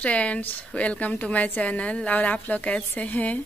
Friends welcome to my channel और आप लोग कैसे हैं?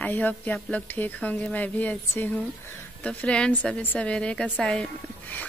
आई होप कि आप लोग ठीक होंगे, मैं भी अच्छी हूँ। तो फ्रेंड्स अभी सवेरे का साइ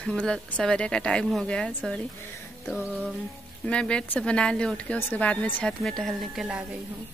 मतलब सवेरे का टाइम हो गया है सॉरी तो मैं बेड से बना ली, उठ के उसके बाद में छत में टहलने के ला गई हूँ।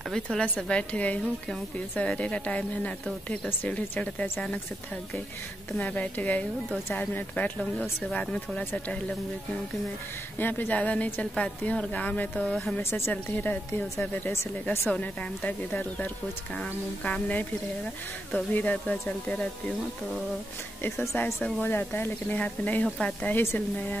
अभी थोड़ा सा बैठ गई हूँ, क्योंकि सवेरे का टाइम है ना तो उठे तो सीढ़ी चढ़ते अचानक से थक गई। तो मैं बैठ गई हूँ, दो चार मिनट बैठ लूँगी, उसके बाद में थोड़ा सा टहलूँगी क्योंकि मैं यहाँ पे ज़्यादा नहीं चल पाती हूँ और गाँव में तो हमेशा चलती ही रहती हूँ सवेरे से लेकर सोने टाइम तक। इधर उधर कुछ काम उम, काम नहीं भी रहेगा तो भी इधर उधर चलते रहती हूँ। तो एक्सरसाइज सब हो जाता है, लेकिन यहाँ पर नहीं हो पाता है, इसलिए मैं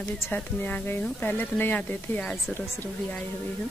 अभी छत में आ गई हूँ। पहले तो नहीं आती थी, आज शुरू शुरू ही आई हुई हूँ।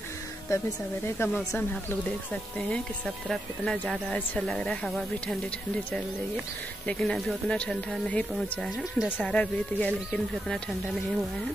अभी सवेरे का मौसम आप लोग देख सकते हैं कि सब तरफ़ कितना ज़्यादा अच्छा लग रहा है। हवा भी ठंडी ठंडी चल रही है, लेकिन अभी उतना ठंडा नहीं पहुँचा है। दशहरा बीत गया, लेकिन भी उतना ठंडा नहीं हुआ है।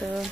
तो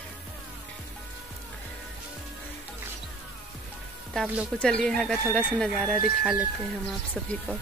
तो आप लोग को चलिए यहाँ का थोड़ा सा नज़ारा दिखा लेते हैं हम आप सभी को।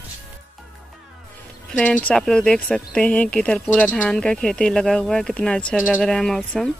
फ्रेंड्स आप लोग देख सकते हैं कि इधर पूरा धान का खेती लगा हुआ है। कितना अच्छा लग रहा है मौसम।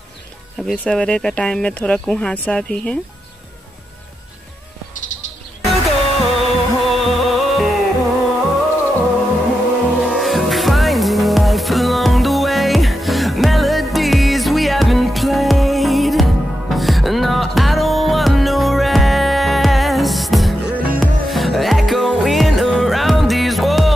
अभी सवेरे का टाइम में थोड़ा कुहासा भी है।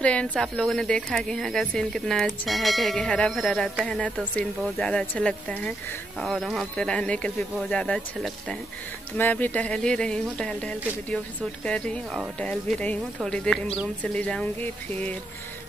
फ्रेंड्स, आप लोगों ने देखा कि यहाँ का सीन कितना अच्छा है। कहे कि हरा भरा रहता है ना तो सीन बहुत ज़्यादा अच्छा लगता है और वहाँ पे रहने के लिए भी बहुत ज़्यादा अच्छा लगता है। तो मैं अभी टहल ही रही हूँ टहल टहल के वीडियो भी शूट कर रही हूँ और टहल भी रही हूँ। थोड़ी देर रूम से ले जाऊँगी, फिर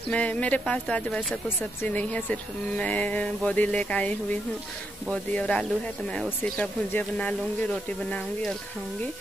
मैं, मेरे पास तो आज वैसा कुछ सब्ज़ी नहीं है, सिर्फ़ मैं बोदी लेकर आई हुई हूँ। बोदी और आलू है तो मैं उसी का भुजिया बना लूँगी, रोटी बनाऊँगी और खाऊँगी।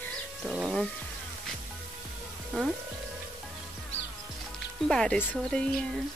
तो हाँ? बारिश हो रही है।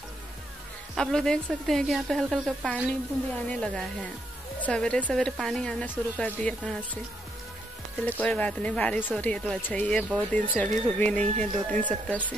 आप लोग देख सकते हैं कि यहाँ पे हल्का हल्का पानी बूंदी आने लगा है। सवेरे सवेरे पानी आना शुरू कर दिया कहाँ से? चलो कोई बात नहीं, बारिश हो रही है तो अच्छा ही है। बहुत दिन से अभी हुई नहीं है दो तीन सप्ताह से।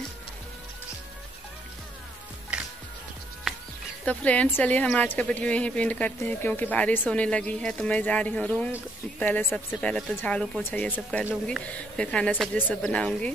तो फ्रेंड्स चलिए हम आज का वीडियो यहीं पेंट करते हैं, क्योंकि बारिश होने लगी है तो मैं जा रही हूँ रूम पहले, सबसे पहले तो झाड़ू पोछा ये सब कर लूँगी, फिर खाना सब्ज़ी सब बनाऊँगी।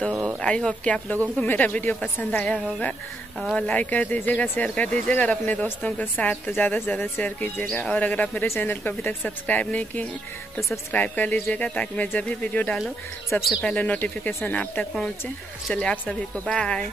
तो आई होप कि आप लोगों को मेरा वीडियो पसंद आया होगा। और लाइक कर दीजिएगा शेयर कर दीजिएगा, और अपने दोस्तों के साथ ज़्यादा से ज़्यादा शेयर कीजिएगा। और अगर आप मेरे चैनल को अभी तक सब्सक्राइब नहीं किए हैं तो सब्सक्राइब कर लीजिएगा, ताकि मैं जब भी वीडियो डालूँ, सबसे पहले नोटिफिकेशन आप तक पहुँचे। चलिए आप सभी को बाय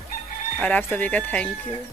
और आप सभी का थैंक यू